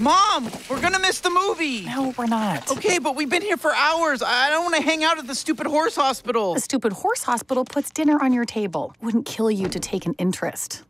Mom, we're gonna miss the movie. No, we're not. Okay, but we've been here for hours. I don't want to hang out at the stupid horse hospital. The stupid horse hospital puts dinner on your table. Wouldn't kill you to take an interest.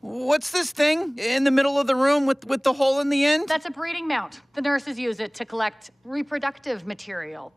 What's this thing in the middle of the room with, with the hole in the end? That's a breeding mount. The nurses use it to collect reproductive material.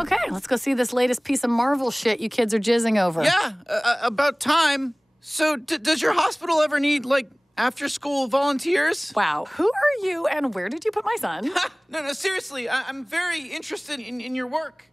Okay, let's go see this latest piece of Marvel shit you kids are jizzing over. Yeah, uh, about time. So, d- does your hospital ever need, like, after school volunteers? Wow, who are you and where did you put my son? no, no, seriously, I- I'm very interested in, in your work.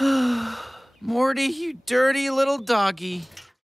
Morty, you dirty little doggy.